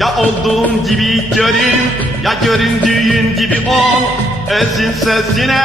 Ya olduğun gibi görün ya göründüğün gibi ol. Özün sözüne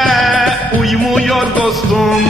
uymuyor dostum.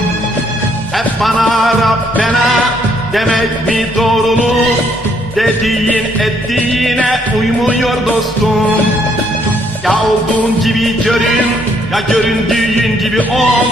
Hep bana Rabbena demek mi doğruluk? Dediğin ettiğine uymuyor dostum. Ya olduğun gibi görün ya göründüğün gibi ol.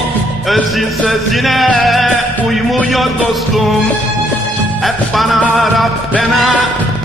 Özün sözüne uymuyor dostum. Hep bana Rabbena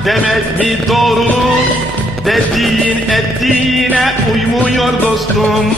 demek mi doğruluk Dediğin ettiğine uymuyor dostum.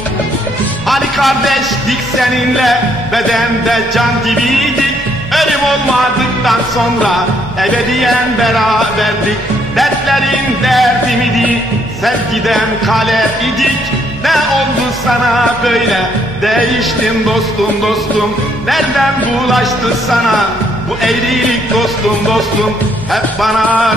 Hani kardeşlik seninle bedende can gibiydik. Ölüm olmadıktan sonra ebediyen beraberdik. Dertlerin derdimidi sevgiden kale idik. Ne oldu sana böyle? Değiştin dostum dostum. Nereden bulaştı sana bu eğrilik dostum dostum hep bana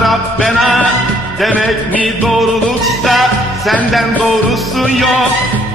Rabbena demek mi doğruluksa senden doğrusu yok.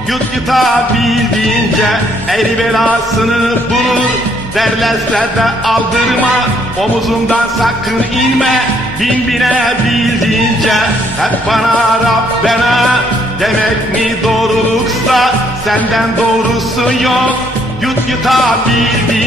Yut yutabildiğince eri belasını bulur Derlerse de aldırma. Omuzumdan sakın inme Bin bine bildiğince hep bana Rabbena Demek mi doğruluksa senden doğrusu yok. Yut yutabildiğince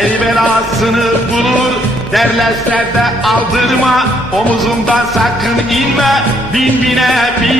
el belasını bulur Derlerse de aldırma. Omuzumdan sakın inme Bin bine bildiğince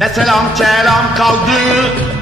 Ne selam kelam kaldı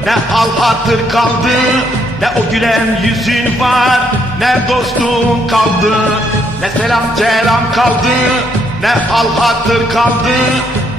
Ne hal hatır kaldı Ne o gülen yüzün var Ne dostluğun kaldı. Ne selam kelam kaldı Ne hal hatır kaldı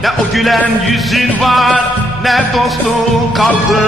Ne o gülen yüzün var Ne dostluğun kaldı.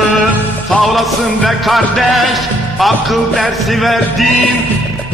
Sağ olasın be kardeş Akıl dersi verdin.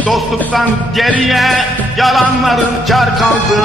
Dostluktan geriye yalanların kar kaldı.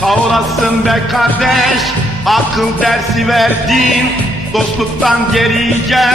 Sağ olasın be kardeş Akıl dersi verdin Dostluktan geriye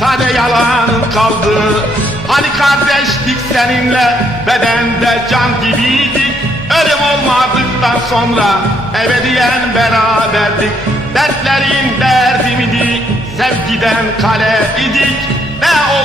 sade yalanın kaldı. Hani kardeşlik seninle bedende can gibiydik Ölüm olmadıktan sonra ebediyen beraberdik. Dertlerin derdimidi sevgiden kale idik. Ne böyle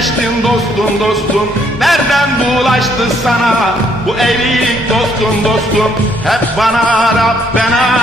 Değiştin dostum dostum. Nereden bulaştı sana Bu eğrilik dostum dostum? Hep bana Rabbena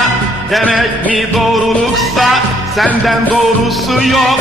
Demek mi doğruluksa Senden doğrusu yok?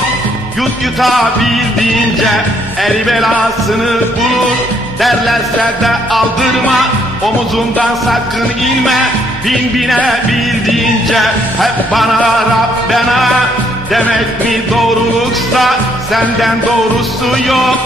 Yut yutabildiğince El belasını bulur Derlerse de aldırma Omuzumdan sakın inme. Bin bine bildiğince Hep bana Rabbena Demek mi doğruluksa senden doğrusu yok.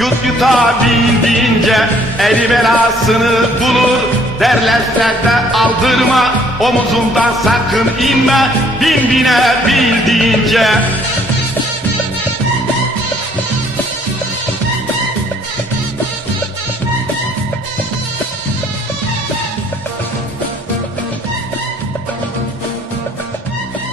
Yut yutabildiğince eli belasını bulur. Derlerse de aldırma omuzumdan sakın inme. Bin bine bildiğince